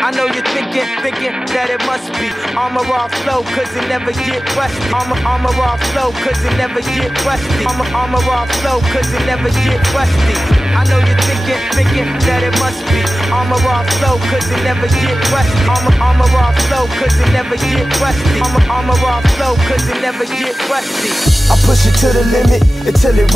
I know you're thinking, thinking that it must be armor all flow, cause it never get rusty. Armor, armor all flow, cause it never get rusty. Armor, armor all flow, cause it never get rusty. I know you're thinking, thinking that it must be armor all flow, cause it never get rusty. Armor, armor all flow, cause it never get rusty. Armor, armor all flow, cause it never get rusty. I push it to the limit until it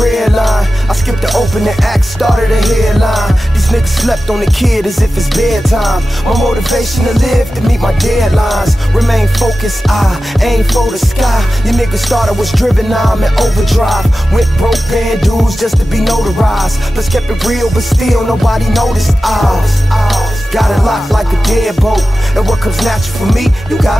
redline. I skip the opening act, started a headline. These niggas slept on the kid as if it's bedtime. My motivation to live to meet my deadlines. Remain focused, I aim for the sky. You niggas thought I was driven, now I'm in overdrive. Went broke paying dues just to be notarized. Plus kept it real, but still nobody noticed. I got it locked like a deadbolt. And what comes natural for me, you got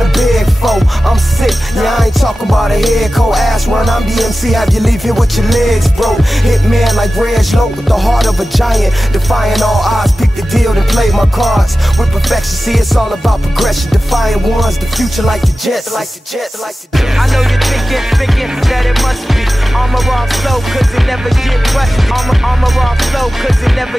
a beg for. I'm sick, yeah, I ain't talking about a head cold ass run. I'm DMC, have you leave here with your legs broke. Hit man like Reg Low with the heart of a giant. Defying all odds, pick the deal, then play my cards. With perfection, see it's all about progression. Defying ones, the future like the Jets. Like the Jets. I know you're thinking, thinking that it must be armor all flow, cause it never get rusty. Armor, armor all flow, cause it never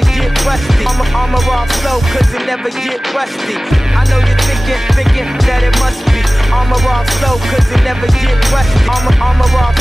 get rusty. Armor, armor all flow, cause it never get rusty. I know you're thinking, thinking that it must be armor all flow, cause it never get rusty. Armor, armor all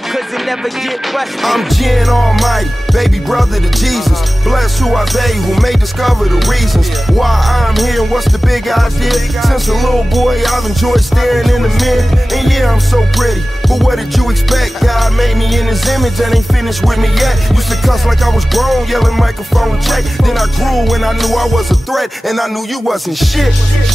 cause it never get rusty. I'm Jin Almighty, baby brother to Jesus. Bless who are they who may discover the reasons why I'm here and what's the big idea. Since a little boy, I've enjoyed staring in the mirror. And yeah, I'm so pretty. But what did you expect? Made me in his image and ain't finished with me yet. Used to cuss like I was grown, yelling microphone check. Then I grew and I knew I was a threat, and I knew you wasn't shit.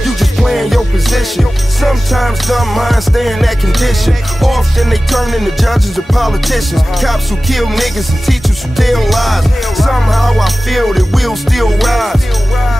You just playing your position. Sometimes dumb minds stay in that condition. Often they turn into judges and politicians. Cops who kill niggas and teachers who tell lies. Somehow I feel that we'll still rise.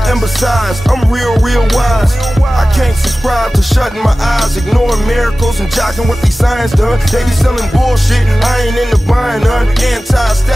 And besides, I'm real, real wise. Shutting my eyes, ignoring miracles and jocking what these signs done. They be selling bullshit, I ain't into buying none. Anti-establishment,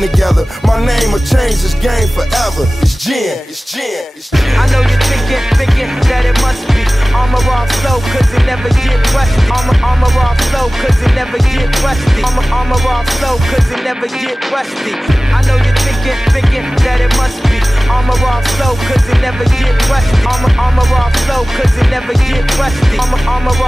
we together. My name will change this game forever. It's Jin, it's Jin, it's Jin. I know you're thinking, thinking that it must be armor all flow, cause it never get rusty. Armor, armor all flow, cause it never get rusty. Armor, armor all flow, cause it never get rusty. I know you're thinking, thinking that it must be armor all flow, cause it never get rusty. Armor, armor all flow, cause it never get rusty. Armor, armor all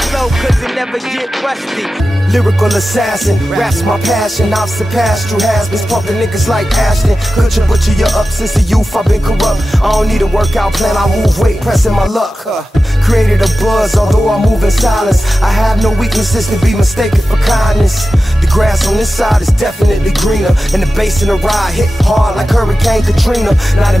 flow, cause it never get rusty. Lyrical assassin, raps my passion. I've surpassed true has-beens, pumping niggas like Ashton. Could you butcher your up since the youth? I've been corrupt. I don't need a workout plan, I move weight, pressing my luck. huh. Created a buzz, although I move in silence. I have no weaknesses to be mistaken for kindness. The grass on this side is definitely greener, and the bass in the ride hit hard like Hurricane Katrina. Now that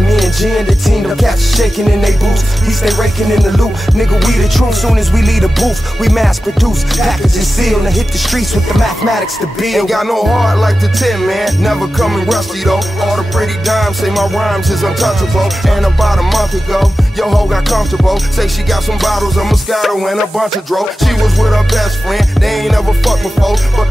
me and G and the team, the cats shaking in they boots. We stay raking in the loop, nigga. We the truth. Soon as we leave the booth, we mass produce, package and seal, and hit the streets with the mathematics to build. Ain't got no heart like the 10, man. Never coming rusty though. All the pretty dimes say my rhymes is untouchable. And about a month ago, yo ho got comfortable. Say she got some bottles of Moscato and a bunch of dro. She was with her best friend. They ain't ever fucked before, but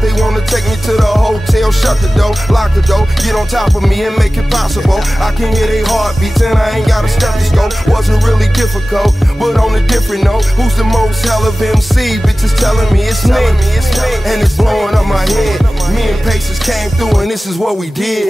they wanna take me to the hotel. Shut the door, lock the door, get on top of me and make it possible. I can hear their heartbeats and I ain't got a stethoscope. Wasn't really difficult, but on a different note, who's the most hell of MC? See, bitches telling me it's me, and it's blowing up my head. Me and Paces came through and this is what we did.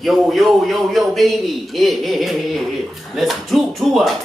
Yo, yo, yo, yo, baby. Here, here, here, here, here. Let's two, two up.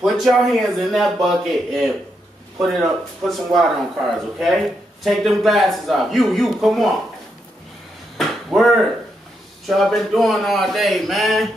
Put your hands in that bucket and put it up, put some water on cars, okay? Take them glasses off. You, you, come on. Word. What y'all been doing all day, man?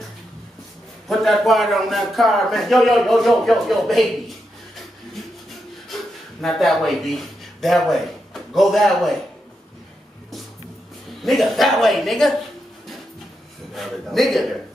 Put that water on that car, man. Yo, yo, yo, yo, yo, yo, baby. Not that way, B. That way. Go that way. Nigga, that way, nigga. Nigga.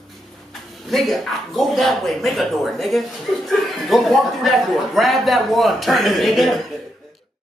Nigga, go that way. Make a door, nigga. Go walk through that door. Grab that wall turn it, nigga.